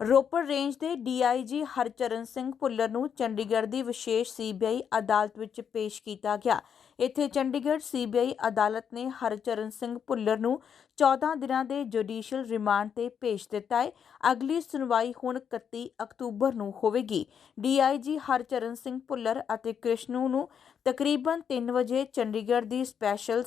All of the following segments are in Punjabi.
ਰੋਪੜ ਰੇਂਜ ਦੇ ਡੀਆਈਜੀ ਹਰਚਰਨ ਸਿੰਘ ਭੁੱਲਰ ਨੂੰ ਚੰਡੀਗੜ੍ਹ ਦੀ ਵਿਸ਼ੇਸ਼ ਸੀਬੀਆਈ ਅਦਾਲਤ ਵਿੱਚ ਪੇਸ਼ ਕੀਤਾ ਗਿਆ। ਇੱਥੇ ਚੰਡੀਗੜ੍ਹ ਸੀਬੀਆਈ ਅਦਾਲਤ ਨੇ ਹਰਚਰਨ ਸਿੰਘ ਭੁੱਲਰ ਨੂੰ 14 ਦਿਨਾਂ ਦੇ ਜੁਡੀਸ਼ੀਅਲ ਰਿਮਾਂਡ ਤੇ ਭੇਜ ਦਿੱਤਾ ਹੈ ਅਗਲੀ ਸੁਣਵਾਈ ਹੁਣ 31 ਅਕਤੂਬਰ ਨੂੰ ਹੋਵੇਗੀ। ਡੀਆਈਜੀ ਹਰਚਰਨ ਸਿੰਘ ਭੁੱਲਰ ਅਤੇ ਕ੍ਰਿਸ਼ਨੂ ਨੂੰ ਤਕਰੀਬਨ 3 ਵਜੇ ਚੰਡੀਗੜ੍ਹ ਦੀ ਸਪੈਸ਼ਲ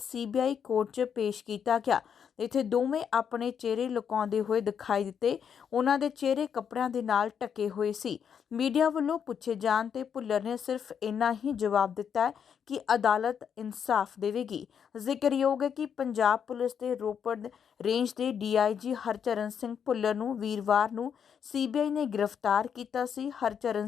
ਸੀਬੀਆਈ ਕੋਰਟ 'ਚ ਪੇਸ਼ ਕੀਤਾ ਗਿਆ। ਇੱਥੇ ਦੋਵੇਂ ਆਪਣੇ ਚਿਹਰੇ ਲੁਕਾਉਂਦੇ ਹੋਏ ਦਿਖਾਈ ਦਿੱਤੇ। ਉਹਨਾਂ ਦੇ ਚਿਹਰੇ ਕੱਪੜਿਆਂ ਦੇ ਨਾਲ ਢਕੇ ਹੋਏ ਸੀ। ਮੀਡੀਆ ਵੱਲੋਂ ਪੁੱਛੇ ਜਾਣ ਤੇ ਭੁੱਲਰ ਨੇ ਸਿਰਫ ਇੰਨਾ ਹੀ ਜਵਾਬ ਦਿੱਤਾ ਕਿ ਅਦਾਲਤ ਇਨਸਾਫ ਦੇਵੇਗੀ। ਜ਼ਿਕਰਯੋਗ ਹੈ ਕਿ ਪੰਜਾਬ ਪੁਲਿਸ ਦੇ ਰੋਪੜ ਰੇਂਜ ਦੇ ਡੀਆਈਜੀ ਹਰਚਰਨ ਸਿੰਘ ਭੁੱਲਰ ਨੂੰ ਵੀਰਵਾਰ ਨੂੰ ਸੀਬੀਆਈ ਨੇ ਗ੍ਰਿਫਤਾਰ ਕੀਤਾ ਸੀ। ਹਰਚਰਨ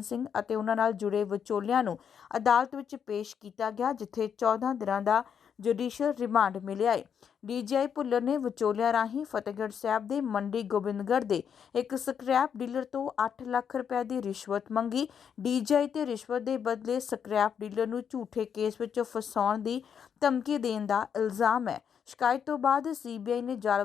ਸਿੰਘ ਅਤੇ ਉਹਨਾਂ ਨਾਲ ਜੁੜੇ ਵਿਚੋਲਿਆਂ ਨੂੰ ਅਦਾਲਤ ਵਿੱਚ ਪੇਸ਼ ਕੀਤਾ ਗਿਆ, ਜਿੱਥੇ 14 ਦਿਨਾਂ ਦਾ ਜੁਡੀਸ਼ੀਅਲ ਰਿਮਾਂਡ ਮਿਲਿਆ ਹੈ ਡੀਜੀਆਈ ਭੁੱਲਰ ਨੇ ਵਿਚੋਲਿਆਂ ਰਾਹੀਂ ਫਤਿਹਗੜ੍ਹ ਸਾਹਿਬ ਦੇ ਮੰਡੀ ਗੋਬਿੰਦਗੜ੍ਹ ਦੇ ਇੱਕ ਸਕ੍ਰੈਪ ਡੀਲਰ ਤੋਂ 8 ਲੱਖ ਰੁਪਏ ਦੀ ਰਿਸ਼ਵਤ ਮੰਗੀ। ਡੀਜੀਆਈ ਤੇ ਰਿਸ਼ਵਤ ਦੇ ਬਦਲੇ ਸਕ੍ਰੈਪ ਡੀਲਰ ਨੂੰ ਝੂਠੇ ਕੇਸ ਵਿੱਚ ਫਸਾਉਣ ਦੀ ਧਮਕੀ ਦੇਣ ਦਾ ਇਲਜ਼ਾਮ ਹੈ। ਸ਼ਿਕਾਇਤ ਤੋਂ ਬਾਅਦ ਸੀਬੀਆਈ ਨੇ ਜਾਲ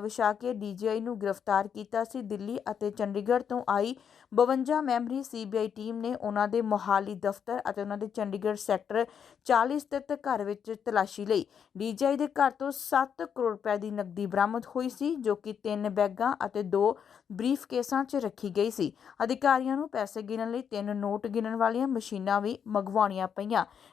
ਵਿਛਾ ਕੇ ਡੀਜੀਆਈ ਨੂੰ ਗ੍ਰਿਫਤਾਰ ਕੀਤਾ ਸੀ। ਦਿੱਲੀ ਅਤੇ ਚੰਡੀਗੜ੍ਹ ਤੋਂ ਆਈ 52 ਮੈਂਬਰੀ ਸੀਬੀਆਈ ਟੀਮ ਨੇ ਉਹਨਾਂ ਦੇ ਮੋਹਾਲੀ ਦਫ਼ਤਰ ਅਤੇ ਉਹਨਾਂ ਦੇ ਚੰਡੀਗੜ੍ਹ ਸੈਕਟਰ 40 ਸਥਿਤ ਘਰ ਵਿੱਚ ਤਲਾਸ਼ੀ ਲਈ। ਡੀਜੀਆਈ ਦੇ ਘਰ ਤੋਂ 7 ਕਰੋੜ ਰੁਪਏ ਦੀ ਨਕਦੀ ਬਰਾਮਦ ਹੋਈ ਸੀ, ਜੋ ਕਿ ਤਿੰਨ ਬੈਗਾਂ ਅਤੇ ਦੋ ਬਰੀਫ ਕੇਸਾਂ 'ਚ ਰੱਖੀ ਗਈ ਸੀ। ਅਧਿਕਾਰੀਆਂ ਨੂੰ ਪੈਸੇ ਗਿਣਨ ਲਈ ਤਿੰਨ ਨੋਟ ਗਿਣਨ ਵਾਲੀਆਂ ਮਸ਼ੀਨਾਂ ਵੀ ਮੰਗਵਾਉਣੀਆਂ ਪਈਆਂ।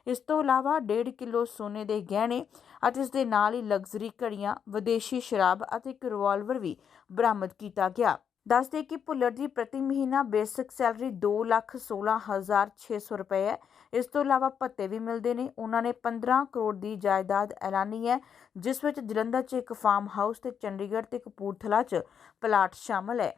ਇਸ ਤੋਂ ਇਲਾਵਾ 1.5 ਕਿਲੋ ਸੋਨੇ ਦੇ ਗਹਿਣੇ ਅਤੇ ਇਸ ਦੇ ਨਾਲ ਹੀ ਲਗਜ਼ਰੀ ਘੜੀਆਂ, ਵਿਦੇਸ਼ੀ ਸ਼ਰਾਬ ਅਤੇ ਇੱਕ ਰਿਵਾਲਵਰ ਵੀ ਬਰਾਮਦ ਕੀਤਾ ਗਿਆ। ਦੱਸਦੇ ਕਿ ਭੁੱਲਰ ਦੀ ਪ੍ਰਤੀ ਮਹੀਨਾ ਬੇਸਿਕ ਸੈਲਰੀ 216600 ਰੁਪਏ ਹੈ। ਇਸ ਤੋਂ ਇਲਾਵਾ ਭੱਤੇ ਵੀ ਮਿਲਦੇ ਨੇ। ਉਹਨਾਂ ਨੇ 15 ਕਰੋੜ ਦੀ ਜਾਇਦਾਦ ਐਲਾਨੀ ਹੈ, ਜਿਸ ਵਿੱਚ ਜਲੰਧਰ 'ਚ ਇੱਕ ਫਾਰਮ ਹਾਊਸ ਤੇ ਚੰਡੀਗੜ੍ਹ ਤੇ ਕਪੂਰਥਲਾ 'ਚ ਪਲਾਟ ਸ਼ਾਮਲ ਹੈ।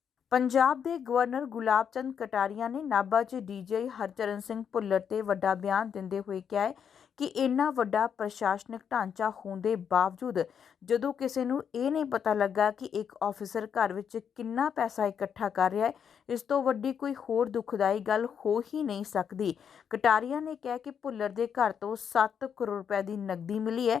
ਪੰਜਾਬ ਦੇ ਗਵਰਨਰ ਗੁਲਾਬ ਚੰਦ ਕਟਾਰੀਆ ਨੇ ਨਾਭਾ 'ਚ ਡੀਜੀਆਈ ਹਰਚਰਨ ਸਿੰਘ ਭੁੱਲਰ ਤੇ ਵੱਡਾ ਬਿਆਨ ਦਿੰਦੇ ਹੋਏ ਕਿਹਾ ਹੈ ਕਿ ਇੰਨਾ ਵੱਡਾ ਪ੍ਰਸ਼ਾਸਨਿਕ ਢਾਂਚਾ ਹੋਣ ਦੇ ਬਾਵਜੂਦ ਜਦੋਂ ਕਿਸੇ ਨੂੰ ਇਹ ਨਹੀਂ ਪਤਾ ਲੱਗਾ ਕਿ ਇੱਕ ਆਫੀਸਰ ਘਰ ਵਿੱਚ ਕਿੰਨਾ ਪੈਸਾ ਇਕੱਠਾ ਕਰ ਰਿਹਾ ਹੈ, ਇਸ ਤੋਂ ਵੱਡੀ ਕੋਈ ਹੋਰ ਦੁਖਦਾਈ ਗੱਲ ਹੋ ਹੀ ਨਹੀਂ ਸਕਦੀ। ਕਟਾਰੀਆ ਨੇ ਕਿਹਾ ਕਿ ਭੁੱਲਰ ਦੇ ਘਰ ਤੋਂ 7 ਕਰੋੜ ਰੁਪਏ ਦੀ ਨਕਦੀ ਮਿਲੀ ਹੈ,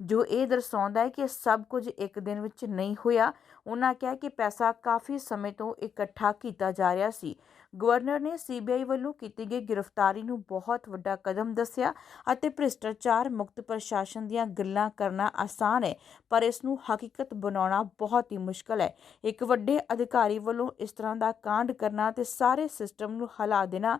ਜੋ ਇਹ ਦਰਸਾਉਂਦਾ ਹੈ ਕਿ ਸਭ ਕੁਝ ਇੱਕ ਦਿਨ ਵਿੱਚ ਨਹੀਂ ਹੋਇਆ। ਉਹਨਾਂ ਕਿਹਾ ਕਿ ਪੈਸਾ ਕਾਫੀ ਸਮੇਂ ਤੋਂ ਇਕੱਠਾ ਕੀਤਾ ਜਾ ਰਿਹਾ ਸੀ। ਗਵਰਨਰ ਨੇ ਸੀਬੀਆਈ ਵੱਲੋਂ ਕੀਤੀ ਗਈ ਗ੍ਰਿਫਤਾਰੀ ਨੂੰ ਬਹੁਤ ਵੱਡਾ ਕਦਮ ਦੱਸਿਆ ਅਤੇ ਭ੍ਰਿਸ਼ਟਾਚਾਰ ਮੁਕਤ ਪ੍ਰਸ਼ਾਸਨ ਦੀਆਂ ਗੱਲਾਂ ਕਰਨਾ ਆਸਾਨ ਹੈ, ਪਰ ਇਸ ਨੂੰ ਹਕੀਕਤ ਬਣਾਉਣਾ ਬਹੁਤ ਹੀ ਮੁਸ਼ਕਲ ਹੈ। ਇੱਕ ਵੱਡੇ ਅਧਿਕਾਰੀ ਵੱਲੋਂ ਇਸ ਤਰ੍ਹਾਂ ਦਾ ਕਾਂਡ ਕਰਨਾ ਤੇ ਸਾਰੇ ਸਿਸਟਮ ਨੂੰ ਹਿਲਾ ਦੇਣਾ,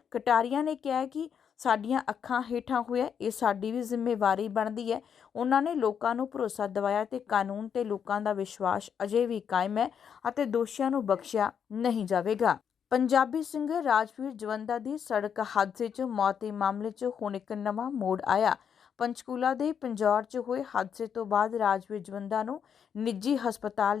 ਕਟਾਰੀਆ ਨੇ ਕਿਹਾ ਕਿ ਸਾਡੀਆਂ ਅੱਖਾਂ ਹੇਠਾਂ ਹੋਇਆ, ਇਹ ਸਾਡੀ ਵੀ ਜ਼ਿੰਮੇਵਾਰੀ ਬਣਦੀ ਹੈ। ਉਹਨਾਂ ਨੇ ਲੋਕਾਂ ਨੂੰ ਭਰੋਸਾ ਦਿਵਾਇਆ ਤੇ ਕਾਨੂੰਨ ਤੇ ਲੋਕਾਂ ਦਾ ਵਿਸ਼ਵਾਸ ਅਜੇ ਵੀ ਕਾਇਮ ਹੈ ਅਤੇ ਦੋਸ਼ੀਆਂ ਨੂੰ ਬਖਸ਼ਿਆ ਨਹੀਂ ਜਾਵੇਗਾ। ਪੰਜਾਬੀ ਸਿੰਗਰ ਰਾਜਵੀਰ ਜਵੰਦਾ ਦੀ ਸੜਕ ਹਾਦਸੇ 'ਚ ਮੌਤ ਦੇ ਮਾਮਲੇ 'ਚ ਹੁਣ ਇੱਕ ਨਵਾਂ ਮੋੜ ਆਇਆ। ਪੰਚਕੂਲਾ ਦੇ ਪੰਜੌਰ 'ਚ ਹੋਏ ਹਾਦਸੇ ਤੋਂ ਬਾਅਦ ਰਾਜਵੀਰ ਜਵੰਦਾ ਨੂੰ ਨਿੱਜੀ ਹਸਪਤਾਲ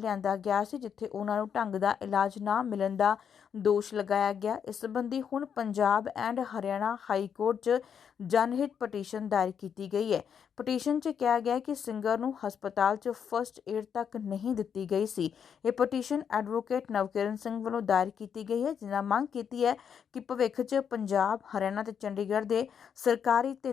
ਲਿਆਂਦਾ ਗਿਆ ਸੀ, ਜਿੱਥੇ ਉਹਨਾਂ ਨੂੰ ਢੰਗ ਦਾ ਇਲਾਜ ਨਾ ਮਿਲਣ ਦਾ ਦੋਸ਼ ਲਗਾਇਆ ਗਿਆ। ਇਸ ਸੰਬੰਧੀ ਹੁਣ Punjab and Haryana high court 'ਚ ਜਨਹਿਤ ਪਟੀਸ਼ਨ ਦਾਇਰ ਕੀਤੀ ਗਈ ਹੈ। ਪਟੀਸ਼ਨ 'ਚ ਕਿਹਾ ਗਿਆ ਕਿ ਸਿੰਗਰ ਨੂੰ ਹਸਪਤਾਲ 'ਚ ਫਰਸਟ ਏਡ ਤੱਕ ਨਹੀਂ ਦਿੱਤੀ ਗਈ ਸੀ। ਇਹ ਪਟੀਸ਼ਨ ਐਡਵੋਕੇਟ ਨਵਕਿਰਨ ਸਿੰਘ ਵੱਲੋਂ ਦਾਇਰ ਕੀਤੀ ਗਈ ਹੈ, ਜਿਨ੍ਹਾਂ ਮੰਗ ਕੀਤੀ ਹੈ ਕਿ ਭਵਿੱਖ 'ਚ ਪੰਜਾਬ, ਹਰਿਆਣਾ ਤੇ ਚੰਡੀਗੜ੍ਹ ਦੇ ਸਰਕਾਰੀ ਤੇ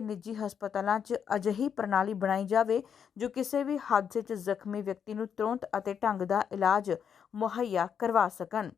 ਨਿੱਜੀ ਹਸਪਤਾਲਾਂ 'ਚ ਅਜਿਹੀ ਪ੍ਰਣਾਲੀ ਬਣਾਈ ਜਾਵੇ ਜੋ ਕਿਸੇ ਵੀ ਹਾਦਸੇ 'ਚ ਜ਼ਖਮੀ ਵਿਅਕਤੀ ਨੂੰ ਤੁਰੰਤ ਅਤੇ ਢੰਗ ਦਾ ਇਲਾਜ ਮੁਹੱਈਆ ਕਰਵਾ ਸਕਣ।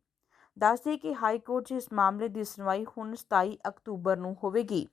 ਦੱਸਦੇ ਕਿ ਹਾਈ ਕੋਰਟ 'ਚ ਇਸ ਮਾਮਲੇ ਦੀ ਸੁਣਵਾਈ ਹੁਣ 27 ਅਕਤੂਬਰ ਨੂੰ ਹੋਵੇਗੀ।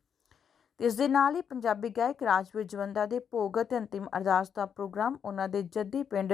ਇਸ ਦੇ ਨਾਲ ਹੀ ਪੰਜਾਬੀ ਗਾਇਕ ਰਾਜਵੀਰ ਜਵੰਦਾ ਦੇ ਭੋਗ ਅਤੇ ਅੰਤਿਮ ਅਰਦਾਸ ਦਾ ਪ੍ਰੋਗਰਾਮ ਉਹਨਾਂ ਦੇ ਜੱਦੀ ਪਿੰਡ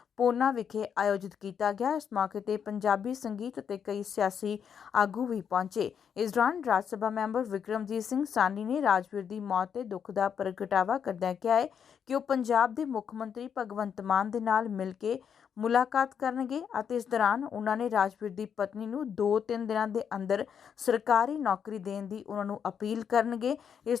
ਪੋਨਾ ਵਿਖੇ ਆਯੋਜਿਤ ਕੀਤਾ ਗਿਆ। ਇਸ ਮੌਕੇ ਤੇ ਪੰਜਾਬੀ ਸੰਗੀਤ ਅਤੇ ਕਈ ਸਿਆਸੀ ਆਗੂ ਵੀ ਪਹੁੰਚੇ। ਇਸ ਦੌਰਾਨ ਰਾਜ ਸਭਾ ਮੈਂਬਰ ਵਿਕਰਮਜੀਤ ਸਿੰਘ ਸਾਨੀ ਨੇ ਰਾਜਵੀਰ ਦੀ ਮੌਤ ਤੇ ਦੁੱਖ ਦਾ ਪ੍ਰਗਟਾਵਾ ਕਰਦਿਆਂ ਕਿਹਾ ਹੈ ਕਿ ਉਹ ਪੰਜਾਬ ਦੇ ਮੁੱਖ ਮੰਤਰੀ ਭਗਵੰਤ ਮਾਨ ਦੇ ਨਾਲ ਮਿਲ ਕੇ ਮੁਲਾਕਾਤ ਕਰਨਗੇ ਅਤੇ ਇਸ ਦੌਰਾਨ ਉਹਨਾਂ ਨੇ ਰਾਜਵੀਰ ਦੀ ਪਤਨੀ ਨੂੰ 2-3 ਦਿਨਾਂ ਦੇ ਅੰਦਰ ਸਰਕਾਰੀ ਨੌਕਰੀ ਦੇਣ ਦੀ ਉਹਨਾਂ ਨੂੰ ਅਪੀਲ ਕਰਨਗੇ। ਇਸ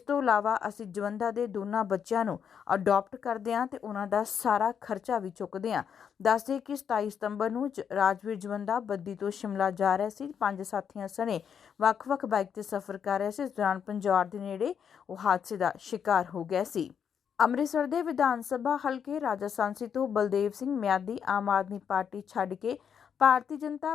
ਤੋਂ ਇਲਾਵਾ ਅਸੀਂ ਜਵੰਦਾ ਦੇ ਦੋਨਾਂ ਬੱਚਿਆਂ ਨੂੰ ਅਡਾਪਟ ਕਰਦੇ ਹਾਂ ਤੇ ਉਹਨਾਂ ਦਾ ਸਾਰਾ ਖਰਚਾ ਵੀ ਚੁੱਕਦੇ ਹਾਂ। ਦੱਸਦੇ ਕਿ 27 ਸਤੰਬਰ ਨੂੰ ਰਾਜਵੀਰ ਜਵੰਦਾ ਬੱਦੀ ਤੋਂ ਸ਼ਿਮਲਾ ਜਾ ਰਿਹਾ ਸੀ। ਪੰਜ ਸਾਥੀਆਂ ਸਣੇ ਵੱਖ-ਵੱਖ ਬਾਈਕ ਤੇ ਸਫ਼ਰ ਕਰ ਰਿਹਾ ਸੀ। ਇਸ ਦੌਰਾਨ ਪੰਜਾਬ ਦੇ ਨੇੜੇ ਉਹ ਹਾਦਸੇ ਦਾ ਸ਼ਿਕਾਰ ਹੋ ਗਿਆ ਸੀ। ਅੰਮ੍ਰਿਤਸਰ ਦੇ ਵਿਧਾਨ ਸਭਾ ਹਲਕੇ ਰਾਜਾ ਸਾਂਸੀ ਤੋਂ ਬਲਦੇਵ ਸਿੰਘ ਮਿਆਦੀ ਆਮ ਆਦਮੀ ਪਾਰਟੀ ਛੱਡ ਕੇ ਭਾਰਤੀ ਜਨਤਾ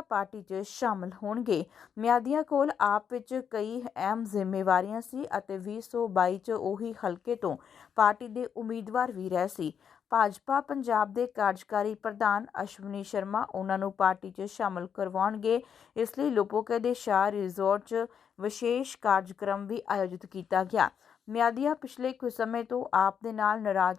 ਪਾਰਟੀ 'ਚ ਸ਼ਾਮਲ ਹੋਣਗੇ। ਮਿਆਦੀਆਂ ਕੋਲ ਆਪ ਵਿੱਚ ਕਈ ਅਹਿਮ ਜ਼ਿੰਮੇਵਾਰੀਆਂ ਸੀ ਅਤੇ 2022 'ਚ ਉਹੀ ਹਲਕੇ ਤੋਂ ਪਾਰਟੀ ਦੇ ਉਮੀਦਵਾਰ ਵੀ ਰਹੇ ਸੀ। ਭਾਜਪਾ ਪੰਜਾਬ ਦੇ ਕਾਰਜਕਾਰੀ ਪ੍ਰਧਾਨ ਅਸ਼ਵਨੀ ਸ਼ਰਮਾ ਉਹਨਾਂ ਨੂੰ ਪਾਰਟੀ 'ਚ ਸ਼ਾਮਲ ਕਰਵਾਉਣਗੇ। ਇਸ ਲਈ ਲੋਪੋਕੇ ਦੇ ਸ਼ਾਹ ਰਿਜ਼ੋਰਟ 'ਚ ਵਿਸ਼ੇਸ਼ ਕਾਰਜਕ੍ਰਮ ਵੀ ਆਯੋਜਿਤ ਕੀਤਾ ਗਿਆ। ਮਿਆਦੀਆਂ ਪਿਛਲੇ ਕੁਝ ਸਮੇਂ ਤੋਂ ਆਪ ਦੇ ਨਾਲ ਨਾਰਾਜ਼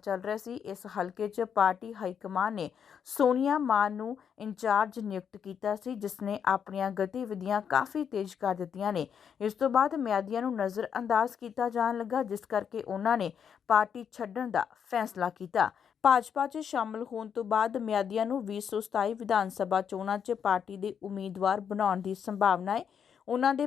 ਚੱਲ ਰਿਹਾ ਸੀ। ਇਸ ਹਲਕੇ 'ਚ ਪਾਰਟੀ ਹਾਈਕਮਾਨ ਨੇ ਸੋਨੀਆ ਮਾਨ ਨੂੰ ਇੰਚਾਰਜ ਨਿਯੁਕਤ ਕੀਤਾ ਸੀ, ਜਿਸ ਨੇ ਆਪਣੀਆਂ ਗਤੀਵਿਧੀਆਂ ਕਾਫੀ ਤੇਜ਼ ਕਰ ਦਿੱਤੀਆਂ ਨੇ। ਇਸ ਤੋਂ ਬਾਅਦ ਮਿਆਦੀਆਂ ਨੂੰ ਨਜ਼ਰਅੰਦਾਜ਼ ਕੀਤਾ ਜਾਣ ਲੱਗਾ, ਜਿਸ ਕਰਕੇ ਉਹਨਾਂ ਨੇ ਪਾਰਟੀ ਛੱਡਣ ਦਾ ਫੈਸਲਾ ਕੀਤਾ। ਭਾਜਪਾ 'ਚ ਸ਼ਾਮਲ ਹੋਣ ਤੋਂ ਬਾਅਦ ਮਿਆਦੀਆਂ ਨੂੰ 2027 ਵਿਧਾਨ ਸਭਾ ਚੋਣਾਂ 'ਚ ਪਾਰਟੀ ਦੇ ਉਮੀਦਵਾਰ ਬਣਾਉਣ ਦੀ ਸੰਭਾਵਨਾ ਹੈ ਉਹਨਾਂ ਦੇ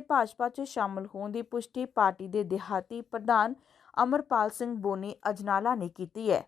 ਭਾਜਪਾ 'ਚ ਸ਼ਾਮਲ ਹੋਣ ਦੀ ਪੁਸ਼ਟੀ ਪਾਰਟੀ ਦੇ ਦਿਹਾਤੀ ਪ੍ਰਧਾਨ ਅਮਰਪਾਲ ਸਿੰਘ ਬੋਨੀ ਅਜਨਾਲਾ ਨੇ ਕੀਤੀ ਹੈ।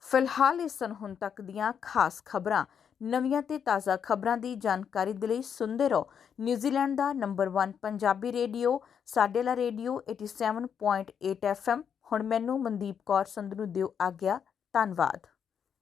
ਫਿਲਹਾਲ ਇਸ ਸਨ ਹੁਣ ਤੱਕ ਦੀਆਂ ਖਾਸ ਖਬਰਾਂ। ਨਵੀਆਂ ਤੇ ਤਾਜ਼ਾ ਖਬਰਾਂ ਦੀ ਜਾਣਕਾਰੀ ਦੇ ਲਈ ਸੁਣਦੇ ਰਹੋ। ਨਿਊਜ਼ੀਲੈਂਡ ਦਾ ਨੰਬਰ 1 ਪੰਜਾਬੀ ਰੇਡੀਓ, ਸਾਡੇ ਲਾ ਰੇਡੀਓ 87.8 FM ਹੁਣ ਮੈਨੂੰ ਮਨਦੀਪ ਕੌਰ ਸੰਧ ਨੂੰ ਦਿਓ ਆਗਿਆ। ਧੰਨਵਾਦ।